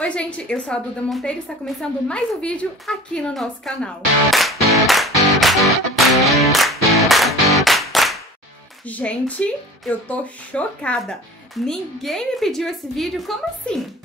Oi gente, eu sou a Duda Monteiro e está começando mais um vídeo aqui no nosso canal. Gente, eu tô chocada! Ninguém me pediu esse vídeo, como assim?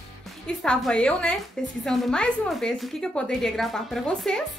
Estava eu, né, pesquisando mais uma vez o que, que eu poderia gravar pra vocês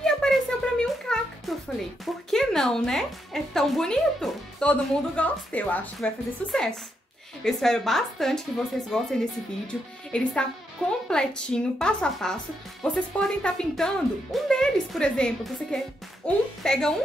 e apareceu pra mim um cacto. Eu falei, por que não, né? É tão bonito! Todo mundo gosta, eu acho que vai fazer sucesso. Eu espero bastante que vocês gostem desse vídeo. Ele está completinho, passo a passo. Vocês podem estar pintando um deles, por exemplo. Você quer um, pega um,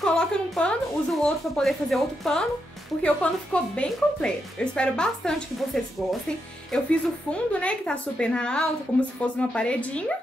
coloca num pano, usa o outro para poder fazer outro pano, porque o pano ficou bem completo. Eu espero bastante que vocês gostem. Eu fiz o fundo, né, que tá super na alta, como se fosse uma paredinha,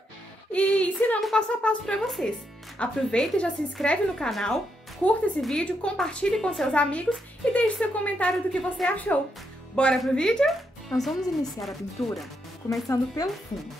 e ensinando passo a passo para vocês. Aproveita e já se inscreve no canal, curta esse vídeo, compartilhe com seus amigos e deixe seu comentário do que você achou. Bora pro vídeo? Nós vamos iniciar a pintura começando pelo fundo.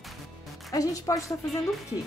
A gente pode estar fazendo o quê?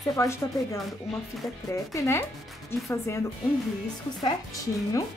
Você pode estar pegando uma fita crepe, né? E fazendo um risco certinho,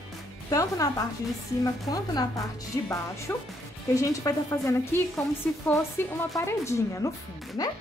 tanto na parte de cima quanto na parte de baixo, que a gente vai estar fazendo aqui como se fosse uma paredinha no fundo, né?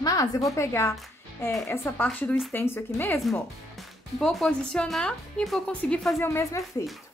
Mas eu vou pegar é, essa parte do stencil aqui mesmo, vou posicionar e vou conseguir fazer o mesmo efeito.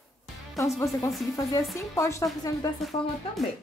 Então, se você conseguir fazer assim, pode estar fazendo dessa forma também.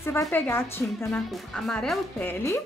Você vai pegar a tinta na cor amarelo pele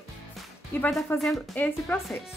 e vai estar fazendo esse processo.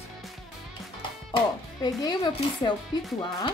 Ó, peguei o meu pincel pituar,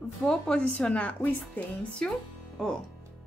vou posicionar o stencil, ó,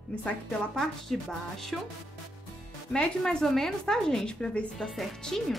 começar aqui pela parte de baixo. Mede mais ou menos, tá, gente? Pra ver se tá certinho.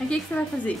Aqui o que você vai fazer?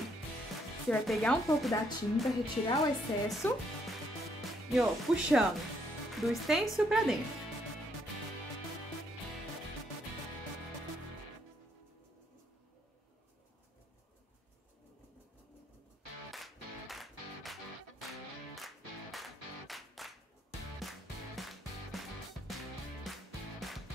Você vai pegar um pouco da tinta, retirar o excesso e, ó, puxando do stencil pra dentro.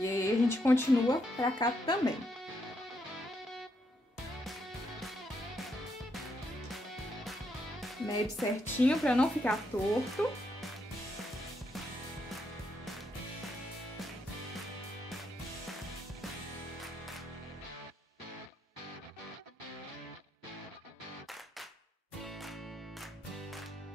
E aí a gente continua pra cá também. Mede certinho pra não ficar torto.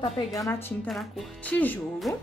Estar tá pegando a tinta na cor tijolo.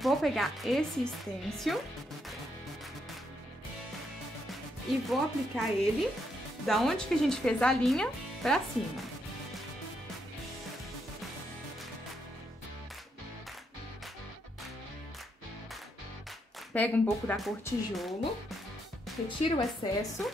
Vou pegar esse stencil. E vou aplicar ele da onde que a gente fez a linha pra cima. Pega um pouco da cor tijolo, retira o excesso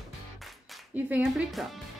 e vem aplicando.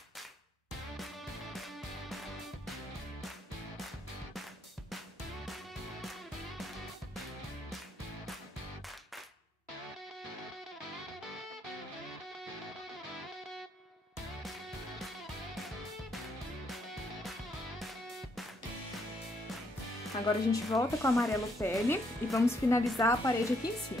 Agora a gente volta com o amarelo pele e vamos finalizar a parede aqui em cima.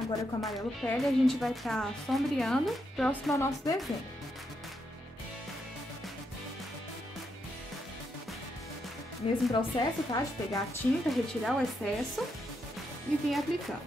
Agora com o amarelo pele a gente vai estar tá sombreando próximo ao nosso desenho. Mesmo processo, tá? De pegar a tinta, retirar o excesso e vir aplicando.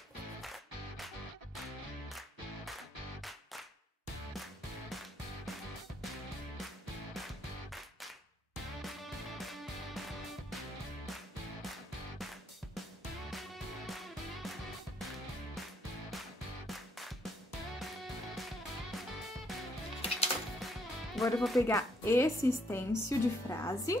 Agora eu vou pegar esse stencil de frase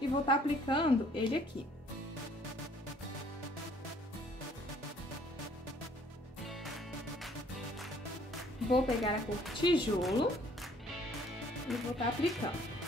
e vou estar tá aplicando ele aqui. Vou pegar a cor tijolo e vou estar tá aplicando.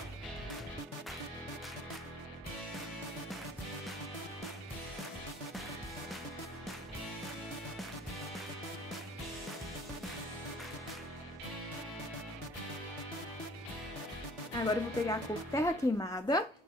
Agora eu vou pegar a cor terra queimada.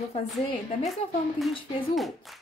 Vou fazer da mesma forma que a gente fez o outro.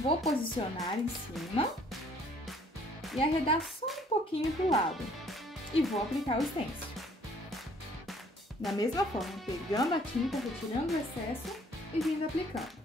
Vou posicionar em cima e arredar só um pouquinho pro lado. E vou aplicar o stencil. Da mesma forma, pegando a tinta, retirando o excesso e vindo aplicando.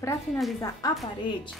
Para finalizar a parede,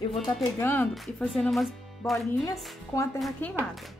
eu vou estar tá pegando e fazendo umas bolinhas com a terra queimada.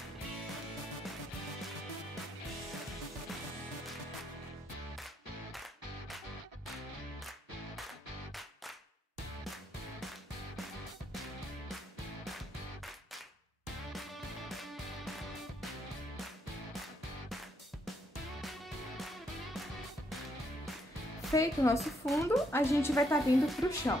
Feito o nosso fundo, a gente vai estar tá vindo pro chão.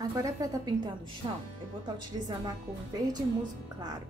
Agora, para estar tá pintando o chão, eu vou estar tá utilizando a cor verde musgo claro.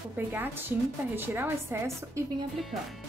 Vou pegar a tinta, retirar o excesso e vir aplicando.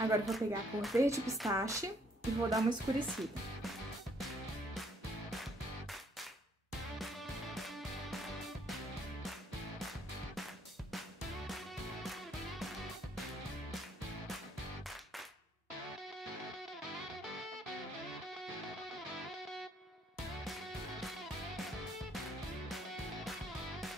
Agora, eu vou pegar a cor verde pistache e vou dar uma escurecida.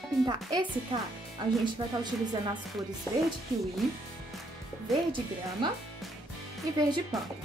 Para pintar esse cara, a gente vai estar utilizando as cores verde kiwi, verde grama e verde pântano.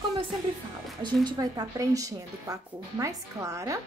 Como eu sempre falo, a gente vai estar tá preenchendo com a cor mais clara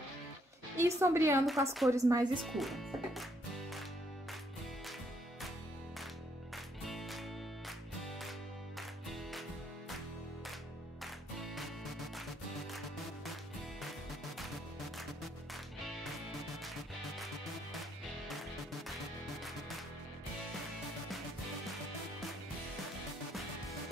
e sombreando com as cores mais escuras.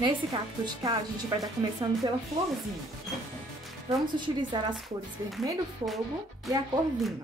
Nesse cacto de cá, a gente vai estar começando pela florzinha. Vamos utilizar as cores vermelho fogo e a cor vinho.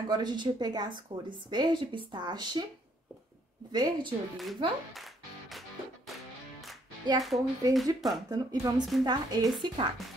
Agora, a gente vai pegar as cores verde pistache, verde oliva e a cor verde pântano e vamos pintar esse cacto.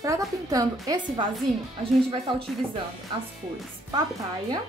Para estar tá pintando esse vasinho, a gente vai estar tá utilizando as cores papaya,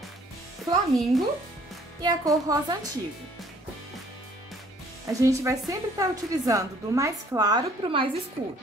flamingo e a cor rosa antigo. A gente vai sempre estar tá utilizando do mais claro para o mais escuro.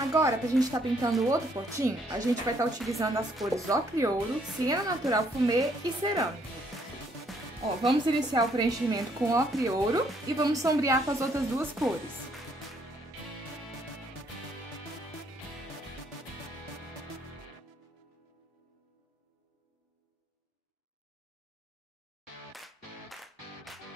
Agora, pra gente estar tá pintando o outro potinho, a gente vai estar tá utilizando as cores ocre ouro, siena natural fumê e cerâmica. Ó, vamos iniciar o preenchimento com ocre ouro e vamos sombrear com as outras duas cores.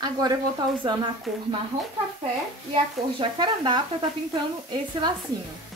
Agora eu vou estar tá usando a cor marrom café e a cor jacarandá para estar tá pintando esse lacinho.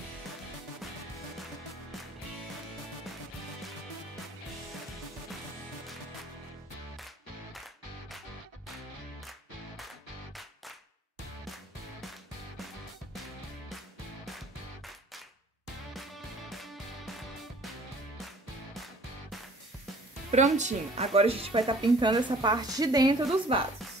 Prontinho, agora a gente vai estar tá pintando essa parte de dentro dos vasos.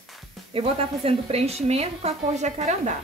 Eu vou estar tá fazendo preenchimento com a cor de jacarandá.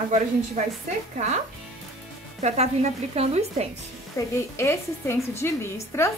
Agora a gente vai secar pra tá vindo aplicando o stencil. Peguei esse stencil de listras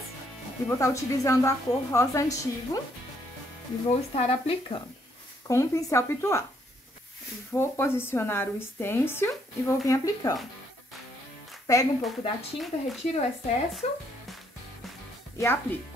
e vou estar tá utilizando a cor rosa antigo e vou estar aplicando com um pincel pituar. Vou posicionar o stencil e vou vir aplicando. Pego um pouco da tinta, retiro o excesso e aplico.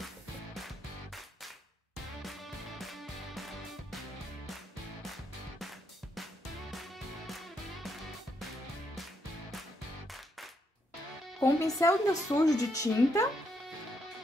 Com o pincel ainda sujo de tinta,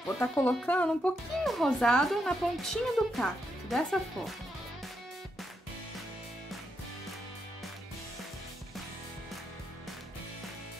vou estar tá colocando um pouquinho rosado na pontinha do cacto, dessa forma.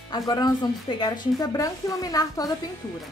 Agora nós vamos pegar a tinta branca e iluminar toda a pintura.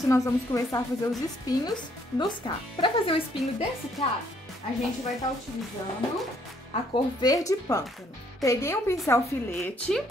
Isso, nós vamos começar a fazer os espinhos dos carros. Para fazer o espinho desse carro, a gente vai estar tá utilizando a cor verde pântano. Peguei um pincel filete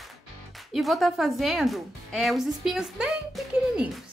e vou estar tá fazendo é, os espinhos bem pequenininhos.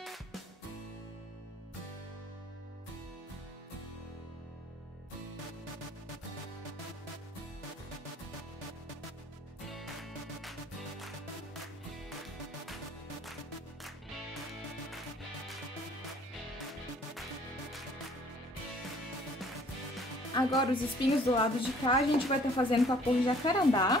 Agora, os espinhos do lado de cá, a gente vai estar tá fazendo a cor jacarandá.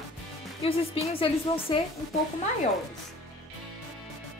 E os espinhos, eles vão ser um pouco maiores.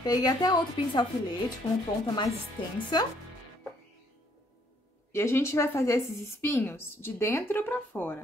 Peguei até outro pincel filete com ponta mais extensa. E a gente vai fazer esses espinhos de dentro para fora.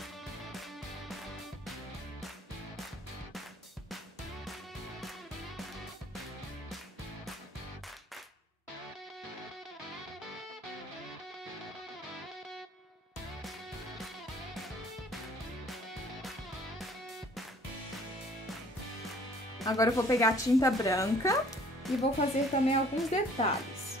Agora eu vou pegar a tinta branca e vou fazer também alguns detalhes.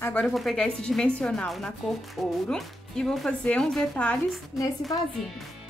Agora eu vou pegar esse dimensional na cor ouro e vou fazer uns detalhes nesse vasinho.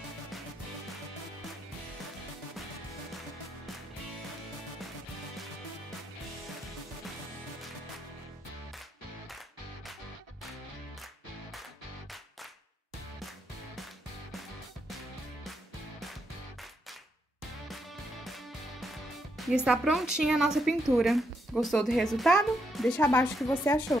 E está prontinha a nossa pintura. Gostou do resultado? Deixa abaixo o que você achou.